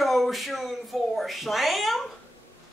so soon for Sam?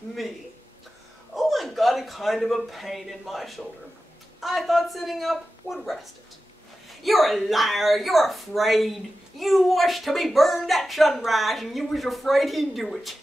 Me? Oh, I got a kind of a pain in my shoulder. I thought sitting up would rest it. You're a liar, you're afraid. You wished to be burned at sunrise and you was afraid he'd do it.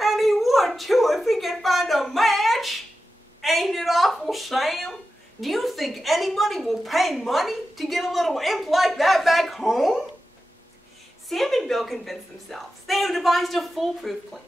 And he would too if he could find a match. Ain't it awful, Sam? Do you think anybody will pay money to get a little imp like that back home? Sam and Bill convince themselves they have devised a foolproof plan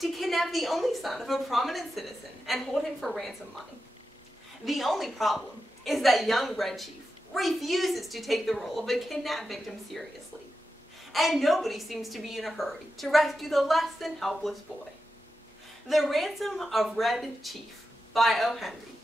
to kidnap the only son of a prominent citizen and hold him for ransom money. The only problem is that young Red Chief refuses to take the role of a kidnapped victim seriously, and nobody seems to be in a hurry to rescue the less than helpless boy. The Ransom of Red Chief by O. Henry,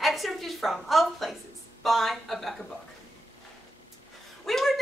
excerpted from Of Places by Abeka Book.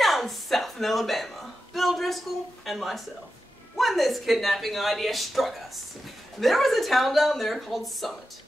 Down south in Alabama, Bill Driscoll and myself, when this kidnapping idea struck us. There was a town down there called Summit.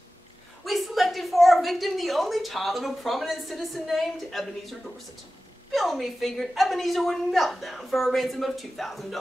We selected for our victim the only child of a prominent citizen named Ebenezer Dorset. Bill and me figured Ebenezer would melt down for a ransom of $2,000.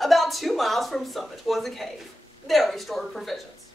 About two miles from Summit was a cave. There we stored provisions.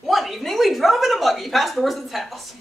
One evening we drove in a buggy past Dorset's house.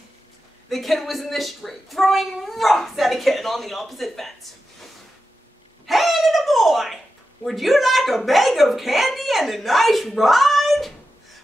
The kid was in the street, throwing rocks at a kid on the opposite fence. Hey, little boy, would you like a bag of candy and a nice ride?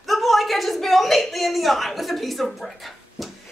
The boy catches Bill neatly in the eye with a piece of brick.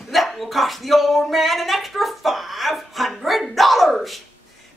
That will cost the old man an extra five hundred dollars.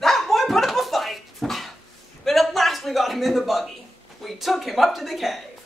That boy put up a fight, but at last we got him in the buggy. We took him up to the cave.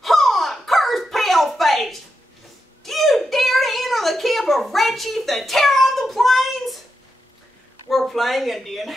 Huh, curse pale face! You dare to enter the camp of Red Chief the Terror on the Plains? We're playing Indian.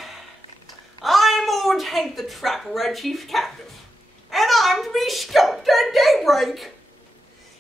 I'm old Hank the Trapper, Red Chief's captive, and I'm to be scalped at daybreak.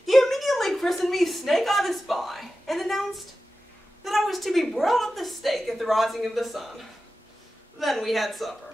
He immediately christened me Snake on the Spy and announced that I was to be broiled at the stake at the rising of the sun. Then we had supper.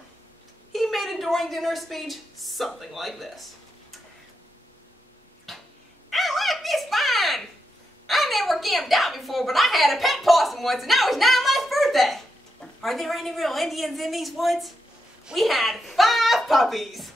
He made a during dinner speech something like this. I like this fine. I never camped out before, but I had a once, and that was nine months' birthday. Are there any real Indians in these woods? We had five puppies.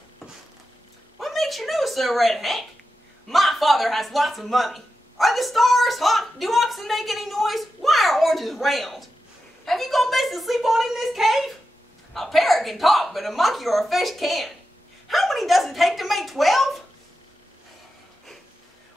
What makes you know so, Red Hank? My father has lots of money. Are the stars hot? Do oxen make any noise? Why are oranges round? Have you got beds to sleep on in this cave? A parrot can talk, but a monkey or a fish can't. How many does it take to make twelve?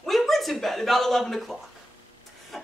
We went to bed about 11 o'clock.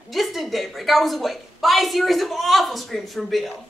Just at daybreak, I was awakened by a series of awful screams from Bill.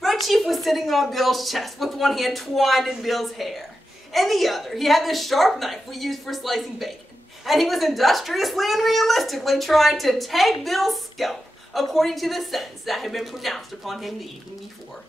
Red Chief was sitting on Bill's chest with one hand twined in Bill's hair. In the other, he had this sharp knife we used for slicing bacon. And he was industriously and realistically trying to take Bill's scalp according to the sentence that had been pronounced upon him the evening before.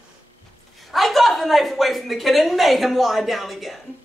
I got the knife away from the kid and made him lie down again.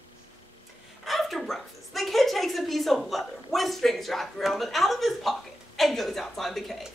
After breakfast, the kid takes a piece of leather with strings wrapped around it out of his pocket and goes outside the cave.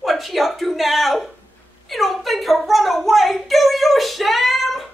What's he up to now? You don't think he'll run away, do you, Sam?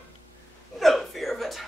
No fear of it.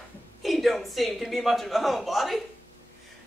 He don't seem to be much of a homebody.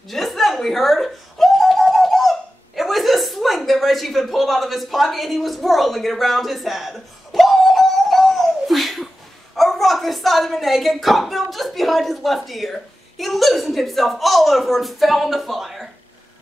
Just then we heard, it was a sling that Red Chief had pulled out of his pocket and he was whirling it around his head. A rock the size of an egg had caught Bill just behind his left ear. He loosened himself all over and fell in the fire.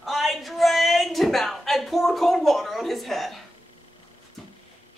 I dragged him out and poured cold water on his head.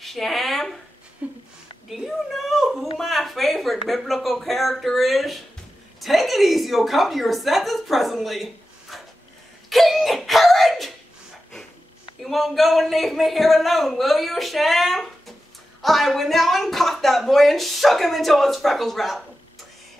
Sam, do you know who my favorite biblical character is? Take it easy, you'll come to your senses presently. King Herod! You won't go and leave me here alone, will you, Sam? I went out and caught that boy and shook him until his freckles rattled.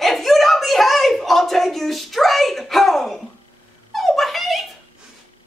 If you don't behave, I'll take you straight home. I'll behave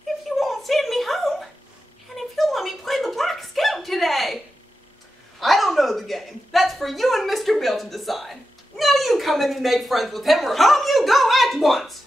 if you won't send me home and if you'll let me play the Black Scout today. I don't know the game. That's for you and Mr. Bill to decide. Now you come in and make friends with him or home you go at once.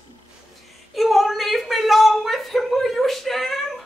You won't leave me long with him, will you, Sam?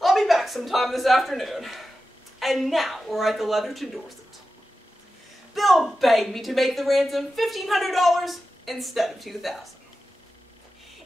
I'll be back sometime this afternoon. And now we'll write the letter to Dorset. Bill begged me to make the ransom $1,500 instead of 2000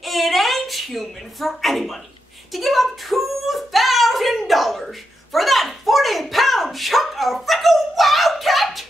It ain't human for anybody to give up $2,000 for that 40-pound chunk of freckle wildcat!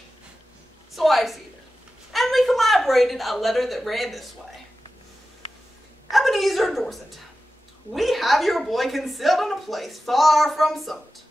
So I see them, and we collaborated a letter that ran this way. Ebenezer Dorset, we have your boy concealed in a place far from Summit.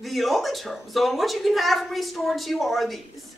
The only terms on which you can have him restored to you are these.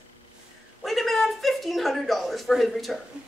We demand $1,500 for his return.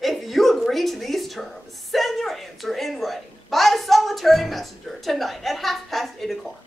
If you agree to these terms, send your answer in writing by a solitary messenger tonight at half past 8 o'clock.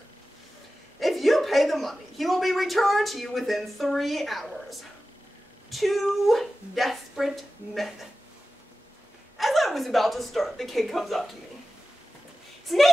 If you pay the money, he will be returned to you within three hours. Two desperate men. As I was about to start, the kid comes up to me. Snake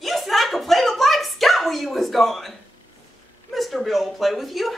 you said I could play the Black Scout when you was gone. Mr. Bill will play with you.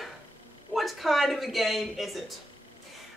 What kind of a game is it?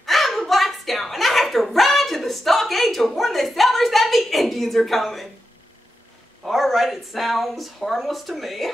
I'm a Black Scout, and I have to ride to the stockade to warn the settlers that the Indians are coming. All right, it sounds harmless to me.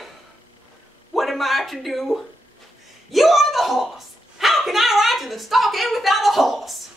What am I to do? You are the horse. How can I ride to the stockade without a horse?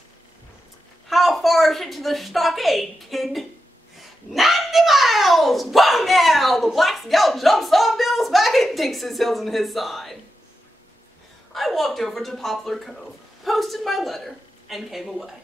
How far is it to the stockade, kid? Ninety miles! Whoa now! The Black Scout jumps on Bill's back and digs his heels in his side. I walked over to Poplar Cove, posted my letter, and came away.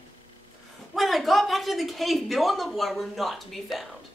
When I got back to the cave, Bill and the boy were not to be found.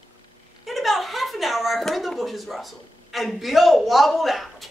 In about half an hour, I heard the bushes rustle, and Bill wobbled out.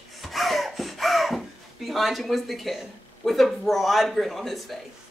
Behind him was the kid, with a broad grin on his face.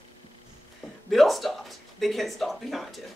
Bill stopped. The kid stopped behind him.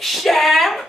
Sham!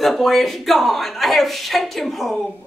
The boy is gone. I have sent him home.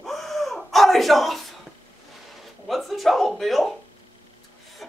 On his off. What's the trouble, Bill?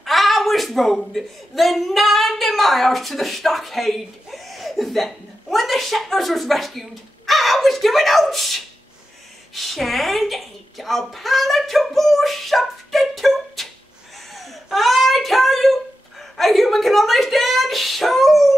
I was rode the 90 miles to the stockade. Then, when the settlers was rescued, I was given oats. Sand ain't a palatable substitute. I tell you, a human can understand so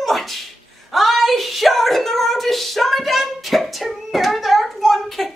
much. I showed him the road to summit and kicked him near there at one kick.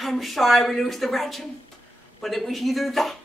I'm sorry we lose the ransom, but it was either that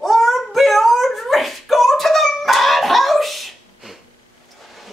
or Bill Driscoll to the madhouse.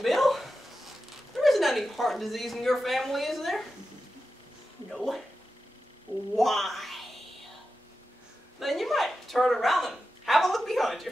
Bill, there isn't any heart disease in your family, is there? No. Why? Then you might turn around and have a look behind you.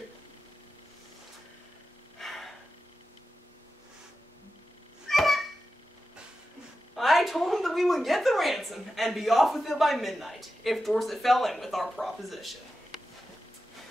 I told him that we would get the ransom and be off with it by midnight if Dorset fell in with our proposition.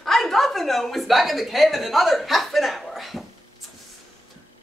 I got the gnome was back in the cave in another half an hour.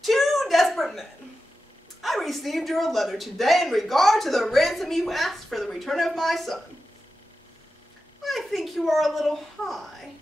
Two desperate men. Received your letter today in regard to the ransom you asked for the return of my son. I think you are a little high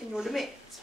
in your demands.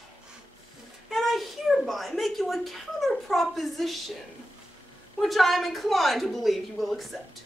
And I hereby make you a counter proposition, which I am inclined to believe you will accept.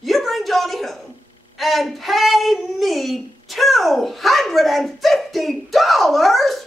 You bring Johnny home and pay me $250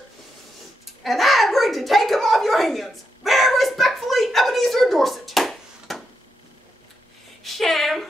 and I agree to take him off your hands. Very respectfully, Ebenezer Dorset. Sham,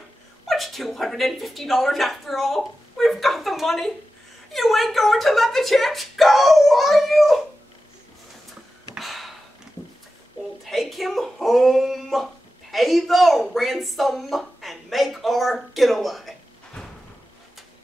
what's $250 after all? We've got the money. You ain't going to let the chance go, are you? We'll take him home, pay the ransom, and make our getaway.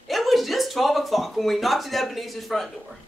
It was just 12 o'clock when we knocked at Ebenezer's front door.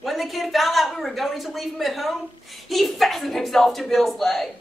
When the kid found out we were going to leave him at home, he fastened himself to Bill's leg.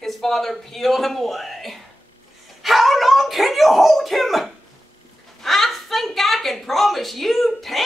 His father peeled him away. How long can you hold him? I think I can promise you 10